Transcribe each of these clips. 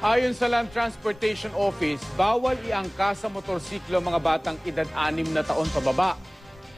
Ayon sa Land Transportation Office, bawal iangka sa motorsiklo mga batang edad 6 na taon pababa.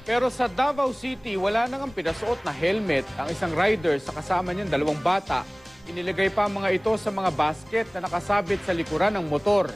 Pero sa Davao City, wala nang ang pinasuot na helmet ang isang rider sa kasama niyang dalawang bata. Inilagay pa mga ito sa mga basket na nakasabit sa likuran ng motor.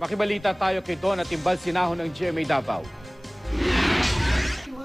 Makibalita tayo kay Donna Timbal Sinahon ng GMA Davao.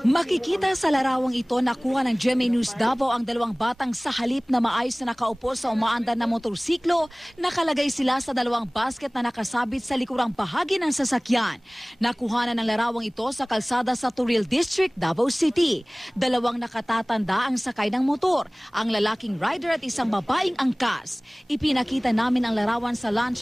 Makikita sa larawang ito na kuha ng GMA News Davao ang dalawang batang sa halip na maayos na nakaupo sa umaandar na motorsiklo, nakalagay sila sa dalawang basket na nakasabit sa likurang bahagi ng sasakyan. Nakuha na ng larawang ito sa kalsada sa Turil District, Davao City. Dalawang nakatatanda ang sakay ng motor, ang lalaking rider at isang babaeng angkas. Ipinakita namin ang larawan sa Land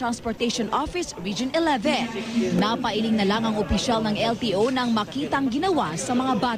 Transportation Office Region 11. Napailing na lang ang opisyal ng LTO nang makitang ginawa sa mga bata.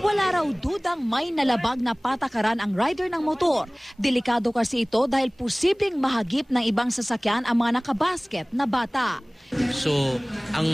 Wala raw dudang may nalabag na patakaran ang rider ng motor. Delikado kasi ito dahil posibleng mahagip ng ibang sasakyan ang mga nakabasket na bata. So, ang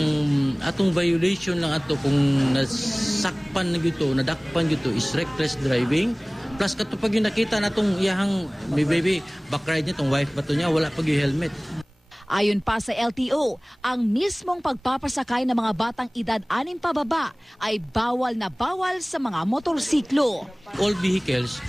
atong violation lang ato kung nasakpan na gito, nadakpan gito is reckless driving. Plus kato pag yung nakita natong iyahang may baby, backride niya, tong wife ba to niya, wala pag yung helmet. Ayon pa sa LTO, ang mismong pagpapasakay ng mga batang edad anim pababa ay bawal na bawal sa mga motorsiklo. All vehicles,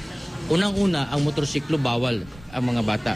unang-una, ang motorsiklo bawal ang mga bata.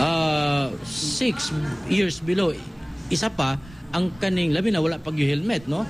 Uh, six years below. Isa pa, ang kaning, labi na wala pag yung helmet, no?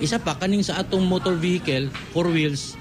Isa pa, kaning sa atong motor vehicle, four wheels,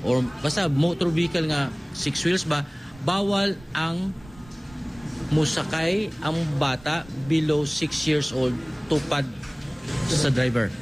or basta motor vehicle nga six wheels ba, bawal ang musakay ang bata below 6 years old tupad sa driver.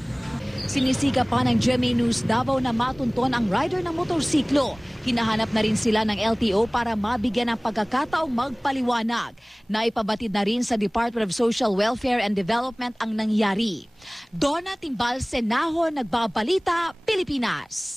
Sinisika pa ng GMA News Davao na matunton ang rider ng motorsiklo. Hinahanap na rin sila ng LTO para mabigyan ng pagkakataong magpaliwanag. Naipabatid na rin sa Department of Social Welfare and Development ang nangyari. Donna Timbal Senaho, Nagbabalita, Pilipinas.